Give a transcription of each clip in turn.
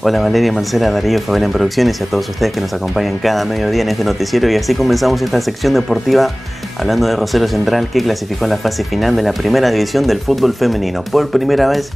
Hola Valeria, Marcela, Darío, Fabel en Producciones y a todos ustedes que nos acompañan cada mediodía en este noticiero y así comenzamos esta sección deportiva hablando de Rosario Central que clasificó en la fase final de la primera división del fútbol femenino. Por primera vez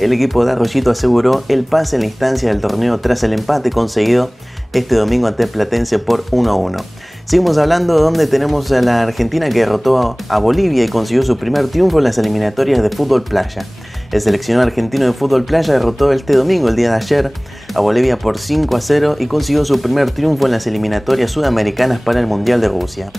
el equipo de Arroyito aseguró el pase en la instancia del torneo tras el empate conseguido este domingo ante Platense por 1-1. Seguimos hablando donde tenemos a la Argentina que derrotó a Bolivia y consiguió su primer triunfo en las eliminatorias de fútbol playa. El seleccionado argentino de fútbol playa derrotó este domingo, el día de ayer, a Bolivia por 5 a 0 y consiguió su primer triunfo en las eliminatorias sudamericanas para el Mundial de Rusia.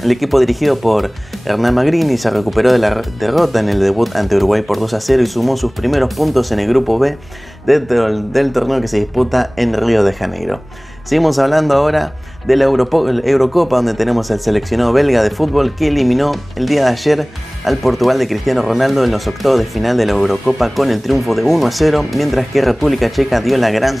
El equipo dirigido por Hernán Magrini se recuperó de la derrota en el debut ante Uruguay por 2 a 0 y sumó sus primeros puntos en el grupo B del, del torneo que se disputa en Río de Janeiro. Seguimos hablando ahora de la Eurocopa, donde tenemos al seleccionado belga de fútbol que eliminó el día de ayer al Portugal de Cristiano Ronaldo en los octavos de final de la Eurocopa con el triunfo de 1 a 0, mientras que República Checa dio la gran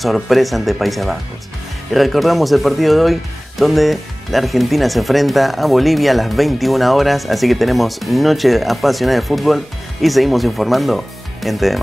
sorpresa ante Países Bajos. Y recordamos el partido de hoy, donde la Argentina se enfrenta a Bolivia a las 21 horas, así que tenemos noche apasionada de fútbol y seguimos informando en TD